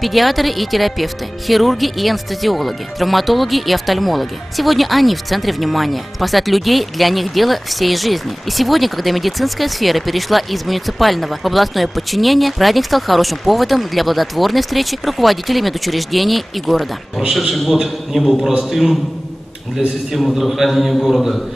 Педиатры и терапевты, хирурги и анестезиологи, травматологи и офтальмологи. Сегодня они в центре внимания. Спасать людей для них дело всей жизни. И сегодня, когда медицинская сфера перешла из муниципального в областное подчинение, праздник стал хорошим поводом для плодотворной встречи руководителей медучреждений и города. Прошедший год не был простым для системы здравоохранения города.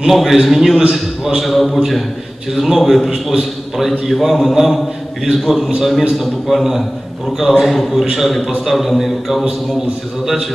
Многое изменилось в вашей работе, через многое пришлось пройти и вам, и нам. Весь год мы совместно, буквально рука об руку решали поставленные руководством области задачи.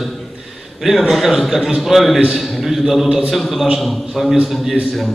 Время покажет, как мы справились, люди дадут оценку нашим совместным действиям.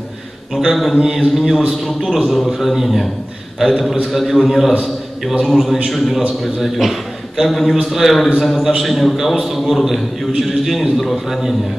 Но как бы не изменилась структура здравоохранения, а это происходило не раз, и, возможно, еще не раз произойдет, как бы не выстраивались взаимоотношения руководства города и учреждений здравоохранения,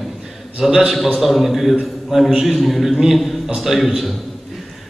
задачи, поставленные перед нами жизнью и людьми, остаются.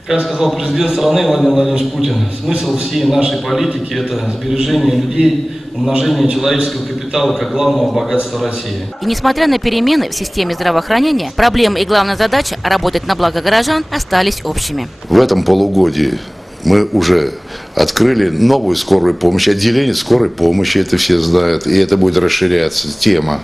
Как сказал президент страны Владимир Владимирович Путин, смысл всей нашей политики – это сбережение людей, умножение человеческого капитала как главного богатства России. И несмотря на перемены в системе здравоохранения, проблемы и главная задача – работать на благо горожан – остались общими. В этом полугодии мы уже открыли новую скорую помощь, отделение скорой помощи, это все знают, и это будет расширяться тема.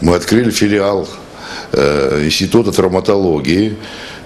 Мы открыли филиал Института травматологии.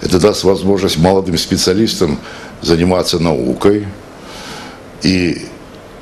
Это даст возможность молодым специалистам заниматься наукой и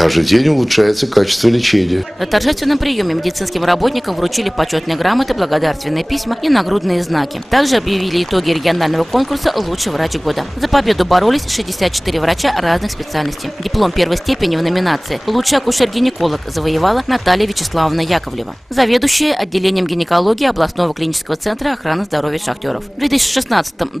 Каждый день улучшается качество лечения. На торжественном приеме медицинским работникам вручили почетные грамоты, благодарственные письма и нагрудные знаки. Также объявили итоги регионального конкурса «Лучший врач года». За победу боролись 64 врача разных специальностей. Диплом первой степени в номинации «Лучший акушер-гинеколог» завоевала Наталья Вячеславовна Яковлева, заведующая отделением гинекологии областного клинического центра охраны здоровья шахтеров. В 2016-м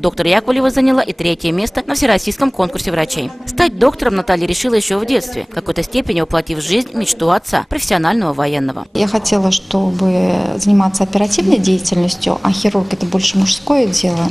доктор Яковлева заняла и третье место на всероссийском конкурсе врачей. Стать доктором Наталья решила еще в детстве. Какой-то степени воплотив в жизнь мечту отца, профессионального военного. Я хотела, чтобы заниматься оперативной деятельностью, а хирург это больше мужское дело.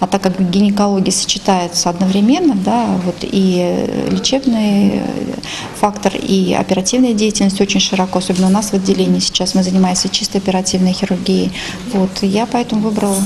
А так как гинекология сочетается одновременно, да, вот и лечебный фактор, и оперативная деятельность очень широко, особенно у нас в отделении сейчас мы занимаемся чисто оперативной хирургией. Вот, я поэтому выбрала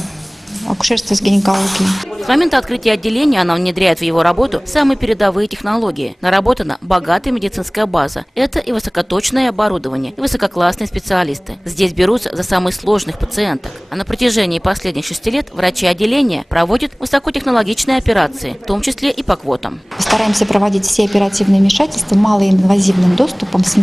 акушерство с гинекологией. С момента открытия отделения она внедряет в его работу самые передовые технологии. Наработана богатая медицинская база. Это и высокоточное оборудование, и высококлассные специалисты. Здесь берутся за самых сложных пациенток. А на протяжении последних шести лет врачи отделения проводят высокотехнологичные операции, в том числе и по квотам. Стараемся проводить все оперативные вмешательства малоинвазивным доступом, с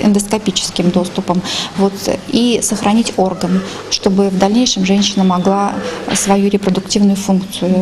эндоскопическим доступом, вот, и сохранить орган, чтобы в дальнейшем женщина могла свою репродуктивную функцию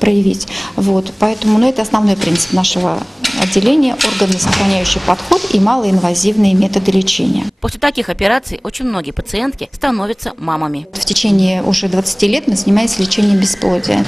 проявить. Вот, поэтому ну, это основной принцип нашего отделения, органы, сохраняющий подход и малоинвазивные методы лечения. После таких операций очень многие пациентки становятся мамами. В течение уже 20 лет мы занимаемся лечением бесплодия.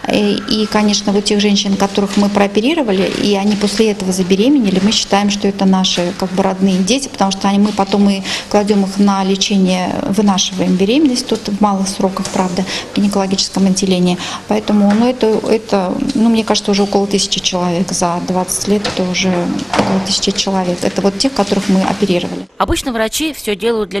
И, и, конечно, вот тех женщин, которых мы прооперировали, и они после этого забеременели, мы считаем, что это наши как бы родные дети, потому что они, мы потом мы кладем их на лечение, вынашиваем беременность, тут в малых сроках, правда, в гинекологическом отделении. Поэтому, ну, это, это, ну, мне кажется, уже около тысячи человек за 20 лет, это уже около тысячи человек. Это вот тех, которых мы оперировали. Обычно врач Врачи все делают для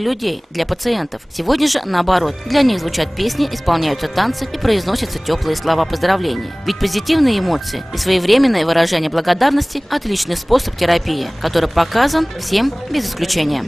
людей, для пациентов. Сегодня же наоборот. Для них звучат песни, исполняются танцы и произносятся теплые слова поздравления. Ведь позитивные эмоции и своевременное выражение благодарности – отличный способ терапии, который показан всем без исключения.